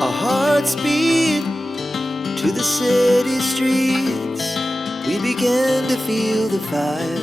Our hearts beat to the city streets. We began to feel the fire.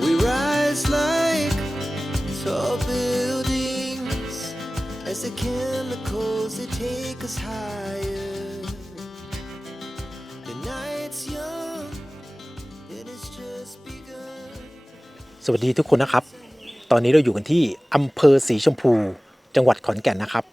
We rise like tall buildings as the chemicals they take us higher. The night's young, it has just begun. สวัสดีทุกคนนะครับ ตอนนี้เราอยู่กันที่อำเภอสีชมพู จังหวัดขอนแก่นนะครับ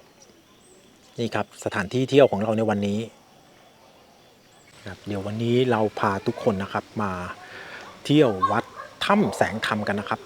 นี่ครับสถานที่เที่ยวของเราในวันนี้ครับเดี๋ยววันนี้เราพาทุกคนนะครับมาเที่ยววัดถ้ำแสงธรรมกันนะครับ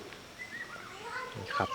นี่ครับ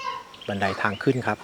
บันไดทางขึ้นครับ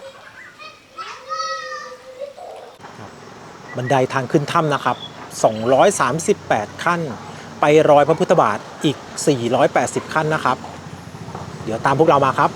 บบันไดทางขึ้นถ้ำนะครับ 238 ขั้น ไปรอยพระพุทธบาทอีก 480 ขั้นนะครับ เดี๋ยวตามพวกเรามาครับ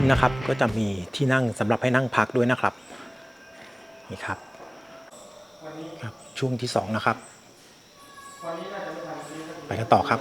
ขึ้นนะครับ ก็จะมีที่นั่งสำหรับให้นั่งพักด้วยนะครับนี่ครับครับ ช่วงที่สองนะครับไปกันต่อครับ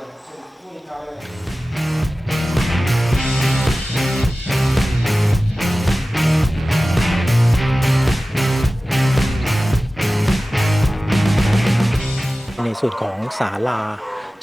ในส่วนของศาลา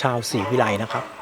ชาวศรีวิไลนะครับ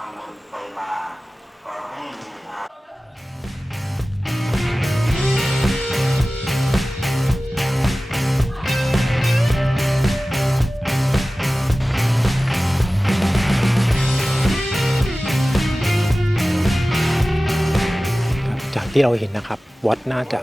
จากที่เราเห็นนะครับ วัดน่าจะ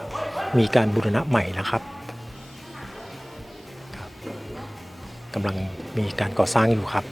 มีการบูรณะใหม่นะครับครับกำลังมีการก่อสร้างอยู่ครับ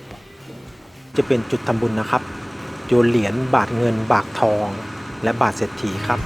จะเป็นจุดทำบุญนะครับ โยนเหรียญบาทเงิน บาททอง และบาทเศรษฐีครับ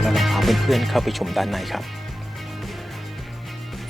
แล้วเราพาเพื่อนๆเข้าไปชมด้านในครับ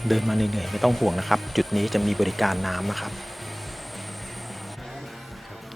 เดินมาเหนื่อยๆไม่ต้องห่วงนะครับ จุดนี้จะมีบริการน้ำนะครับ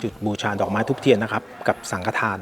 จุดบูชาดอกไม้ทุกเทียนนะครับ กับสังฆทาน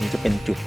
นี่จะเป็นจุด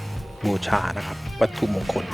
บูชานะครับ วัตถุมงคล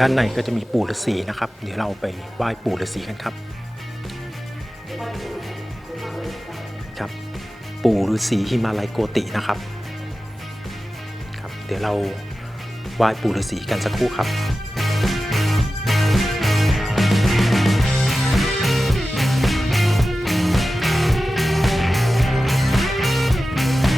ด้านในก็จะมีปู่ฤาษีนะครับ เดี๋ยวเราไปไหว้ปู่ฤาษีกันครับ ครับ ปู่ฤาษีหิมาลัยโกตินะครับครับ เดี๋ยวเราไหว้ปู่ฤาษีกันสักครู่ครับ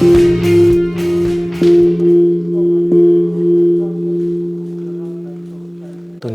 ต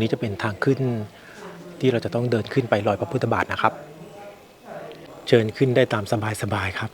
นี้จะเป็นทางขึ้นที่เราจะต้องเดินขึ้นไปลอยพระพุทธบาทนะครับ เชิญขึ้นได้ตามสบายๆครับ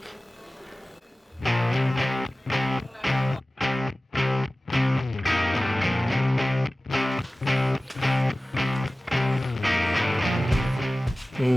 อื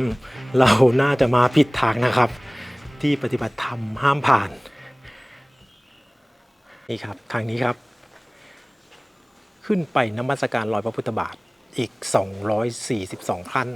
มเราน่าจะมาผิดทางนะครับ ที่ปฏิบัติธรรมห้ามผ่าน นี่ครับทางนี้ครับ ขึ้นไปนมัสการรอยพระพุทธบาทอีก 242ขั้น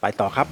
ไปต่อครับ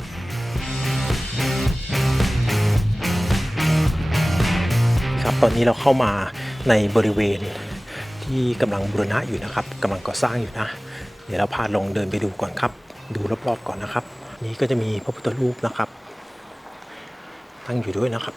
ครับ ตอนนี้เราเข้ามาในบริเวณที่กำลังบูรณะอยู่นะครับกำลังก่อสร้างอยู่นะ เดี๋ยวเราพาลงเดินไปดูก่อนครับ ดูรอบๆก่อนนะครับ นี้ก็จะมีพระพุทธรูปนะครับ ตั้งอยู่ด้วยนะครับ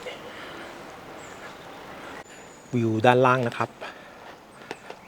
วิวด้านล่างนะครับ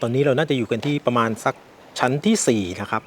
ตอนนี้เราน่าจะอยู่กันที่ประมาณสักชั้นที่ 4 นะครับ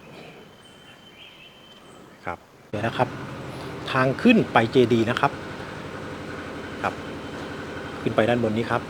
ครับ เดี๋ยวนะครับ ทางขึ้นไปเจดีย์นะครับ ครับ ขึ้นไปด้านบนนี้ครับ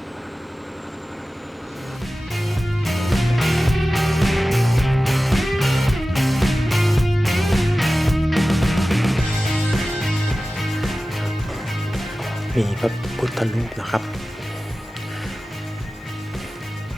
มีพระพุทธรูปนะครับ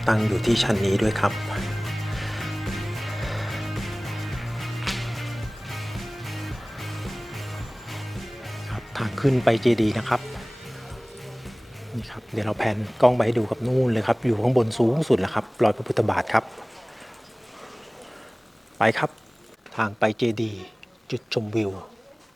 ตั้งอยู่ที่ชั้นนี้ด้วยครับ ครับทางขึ้นไปเจดีนะครับนี่ครับเดี๋ยวเราแพนกล้องไปให้ดูกับนู่นเลยครับ อยู่ข้างบนสูงสุดแล้วครับรอยพระพุทธบาทครับ ไปครับทางไปเจดีจุดชมวิว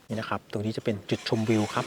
นี่นะครับ ตรงนี้จะเป็นจุดชมวิวครับ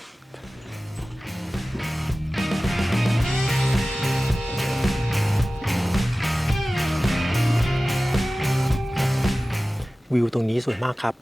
วิวตรงนี้สวยมากครับ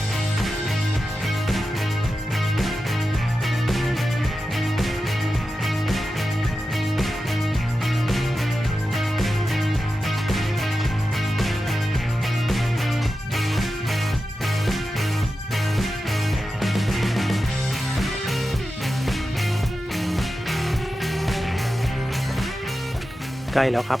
ใกล้แล้วครับ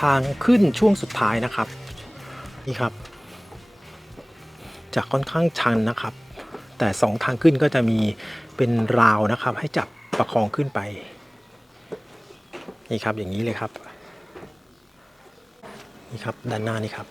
ทางขึ้นช่วงสุดท้ายนะครับ นี่ครับ จะค่อนข้างชันนะครับ แต่สองทางขึ้นก็จะมีเป็นราวนะครับ ให้จับประคองขึ้นไป นี่ครับอย่างนี้เลยครับ นี่ครับด้านหน้านี่ครับ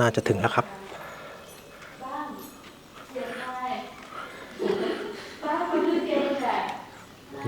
น่าจะถึงแล้วครับ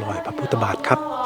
รอยพระพุทธบาทครับ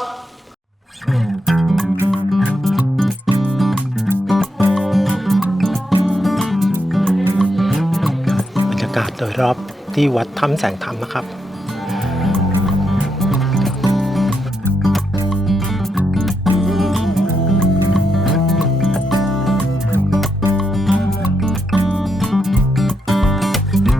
โดยรอบที่วัดถ้ำแสงธรรมนะครับ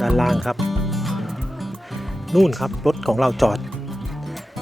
ด้านล่างครับ นู่นครับ รถของเราจอด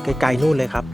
ไกลๆนู่นเลยครับ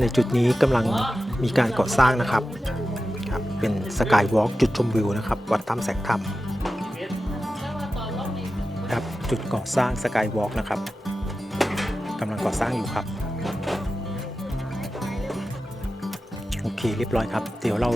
ในจุดนี้กำลังมีการก่อสร้างนะครับครับ เป็นสกายวอล์กจุดชมวิวนะครับ วัดถ้ำแสงธรรมครับจุดก่อสร้างสกายวอล์กนะครับกำลังก่อสร้างอยู่ครับ โอเคเรียบร้อยครับ เดี๋ยวเรา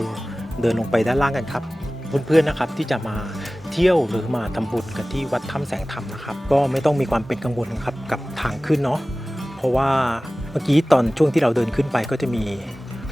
เดินลงไปด้านล่างกันครับ เพื่อนๆนะครับที่จะมาเที่ยวหรือมาทำบุญกันที่วัดถ้ำแสงธรรมนะครับ ก็ไม่ต้องมีความเป็นกังวลครับกับทางขึ้นเนาะเพราะว่า เมื่อกี้ตอนช่วงที่เราเดินขึ้นไปก็จะมี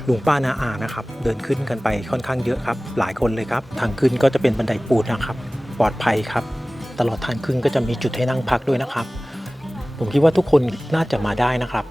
ลุงป้านาอานะครับ เดินขึ้นกันไปค่อนข้างเยอะครับ หลายคนเลยครับ ทางขึ้นก็จะเป็นบันไดปูนนะครับ ปลอดภัยครับ ตลอดทางขึ้นก็จะมีจุดให้นั่งพักด้วยนะครับ ผมคิดว่าทุกคนน่าจะมาได้นะครับ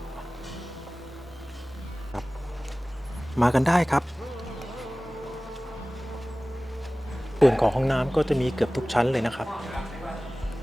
มากันได้ครับ ส่วนของห้องน้ำก็จะมีเกือบทุกชั้นเลยนะครับ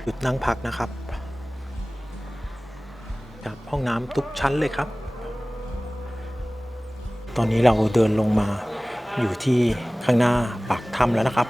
จุดนั่งพักนะครับ ห้องน้ำทุกชั้นเลยครับ ตอนนี้เราเดินลงมาอยู่ที่ข้างหน้าปากถ้ำแล้วนะครับ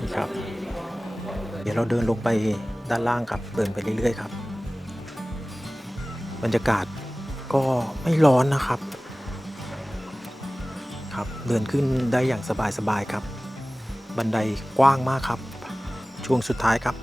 นี่ครับ เดี๋ยวเราเดินลงไปด้านล่างครับเดินไปเรื่อยๆครับบรรยากาศก็ไม่ร้อนนะครับครับ เดินขึ้นได้อย่างสบายๆครับ บันไดกว้างมากครับ ช่วงสุดท้ายครับ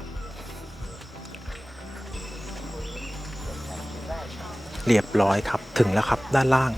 เรียบร้อยครับถึงแล้วครับด้านล่าง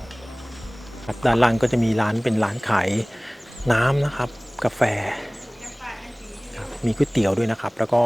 ครับด้านล่างก็จะมีร้านเป็นร้านขายน้ำนะครับ กาแฟรมีก๋วยเตี๋ยวด้วยนะครับ แล้วก็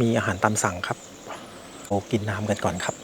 มีอาหารตามสั่งครับโอ้กินน้ำกันก่อนครับ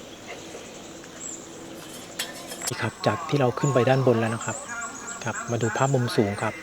นี่ครับจากที่เราขึ้นไปด้านบนแล้วนะครับครับ มาดูภาพมุมสูงครับ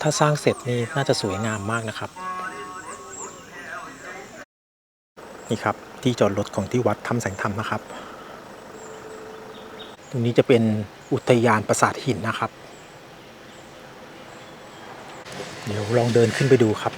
ถ้าสร้างเสร็จนี่น่าจะสวยงามมากนะครับ นี่ครับที่จอดรถของที่วัดถ้ำแสงธรรมนะครับ ตรงนี้จะเป็นอุทยานปราสาทหินนะครับ เดี๋ยวลองเดินขึ้นไปดูครับ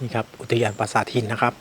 นี่ครับอุทยานปราสาทหินนะครับ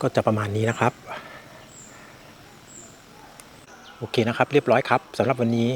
ก็จะประมาณนี้นะครับ โอเคนะครับ เรียบร้อยครับสำหรับวันนี้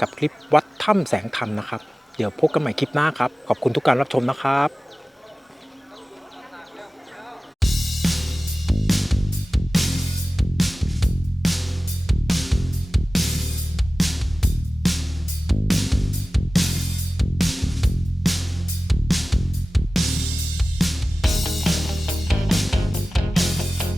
กับคลิปวัดถ้ำแสงธรรมนะครับ เดี๋ยวพบกันใหม่คลิปหน้าครับ ขอบคุณทุกการรับชมนะครับ